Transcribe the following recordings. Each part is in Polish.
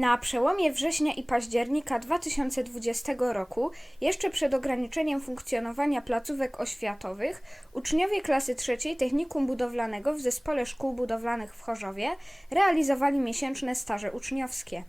Na przełomie września i października 2020 roku, jeszcze przed ograniczeniem funkcjonowania placówek oświatowych, uczniowie klasy trzeciej Technikum Budowlanego w Zespole Szkół Budowlanych w Chorzowie realizowali miesięczne staże uczniowskie.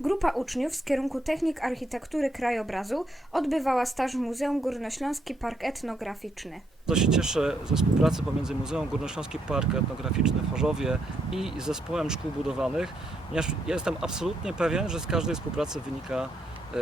Grupa uczniów z kierunku Technik Architektury Krajobrazu odbywała staż w Muzeum Górnośląski Park Etnograficzny. Bardzo się cieszę ze współpracy pomiędzy Muzeum Górnośląski Park Etnograficzny w Chorzowie i Zespołem Szkół Budowlanych, ponieważ ja jestem absolutnie pewien, że z każdej współpracy wynika e,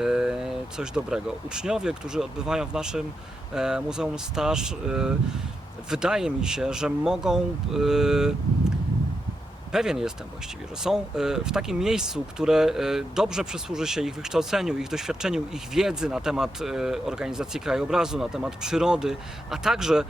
coś dobrego. Uczniowie, którzy odbywają w naszym e, muzeum staż, e, wydaje mi się, że mogą pewien jestem właściwie, że są e, w takim miejscu, które e, dobrze przysłuży się ich wykształceniu, ich doświadczeniu, ich wiedzy na temat e, organizacji krajobrazu, na temat przyrody, a także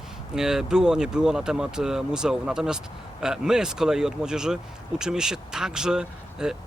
było, nie było na temat muzeów. Natomiast my z kolei od młodzieży uczymy się także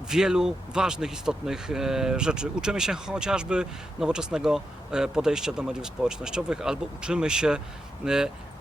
wielu ważnych, istotnych e, rzeczy. Uczymy się chociażby nowoczesnego e, podejścia do mediów społecznościowych albo uczymy się e,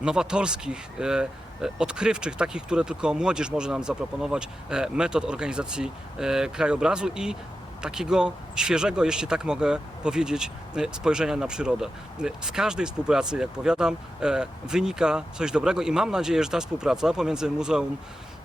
nowatorskich e, e, odkrywczych, takich, które tylko młodzież może nam zaproponować, e, metod organizacji e, krajobrazu i takiego świeżego, jeśli tak mogę powiedzieć, e, spojrzenia na przyrodę. E, Z każdej współpracy, jak powiadam, e, wynika coś dobrego i mam nadzieję, że ta współpraca pomiędzy Muzeum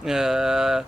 e,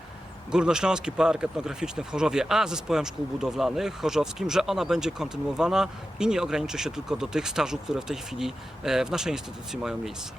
Górnośląski Park Etnograficzny w Chorzowie, a Zespołem Szkół Budowlanych chorzowskim, że ona będzie kontynuowana i nie ograniczy się tylko do tych stażów, które w tej chwili e, w naszej instytucji mają miejsce.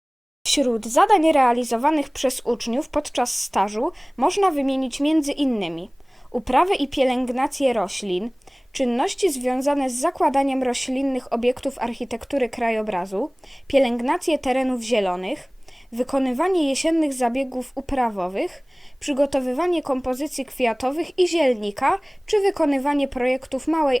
Wśród zadań realizowanych przez uczniów podczas stażu można wymienić między innymi uprawę i pielęgnację roślin, czynności związane z zakładaniem roślinnych obiektów architektury krajobrazu, pielęgnację terenów zielonych, wykonywanie jesiennych zabiegów uprawowych, przygotowywanie kompozycji kwiatowych i zielnika, czy wykonywanie projektów małej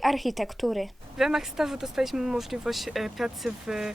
architektury. W ramach stażu dostaliśmy możliwość e, pracy w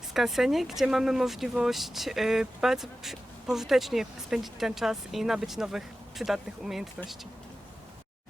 skansenie, gdzie mamy możliwość e, bardzo pożytecznie spędzić ten czas i nabyć nowych, przydatnych umiejętności.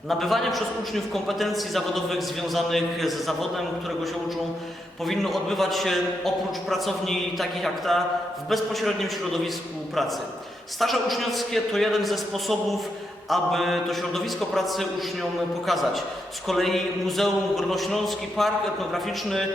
Nabywanie przez uczniów kompetencji zawodowych związanych z zawodem, którego się uczą, powinno odbywać się oprócz pracowni takich jak ta w bezpośrednim środowisku pracy. Staże uczniowskie to jeden ze sposobów, aby to środowisko pracy uczniom pokazać. Z kolei Muzeum Górnośląski Park Etnograficzny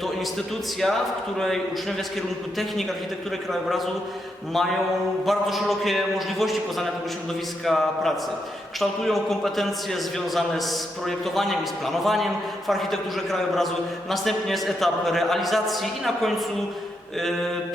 to instytucja, w której uczniowie z kierunku technik architektury krajobrazu mają bardzo szerokie możliwości poznania tego środowiska pracy. Kształtują kompetencje związane z projektowaniem i z planowaniem w architekturze krajobrazu. Następnie jest etap realizacji i na końcu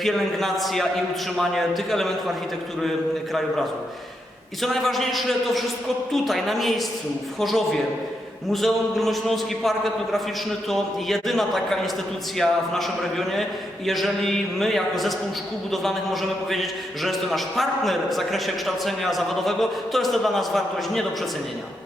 pielęgnacja i utrzymanie tych elementów architektury krajobrazu. I co najważniejsze, to wszystko tutaj, na miejscu, w Chorzowie. Muzeum Górnośląski Park Etnograficzny to jedyna taka instytucja w naszym regionie. Jeżeli my, jako zespół szkół budowlanych, możemy powiedzieć, że jest to nasz partner w zakresie kształcenia zawodowego, to jest to dla nas wartość nie do przecenienia.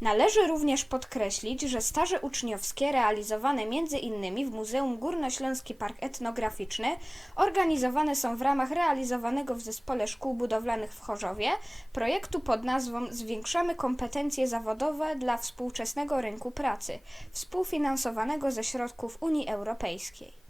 Należy również podkreślić, że staże uczniowskie realizowane m.in. w Muzeum Górnośląski Park Etnograficzny organizowane są w ramach realizowanego w Zespole Szkół Budowlanych w Chorzowie projektu pod nazwą Zwiększamy kompetencje zawodowe dla współczesnego rynku pracy, współfinansowanego ze środków Unii Europejskiej.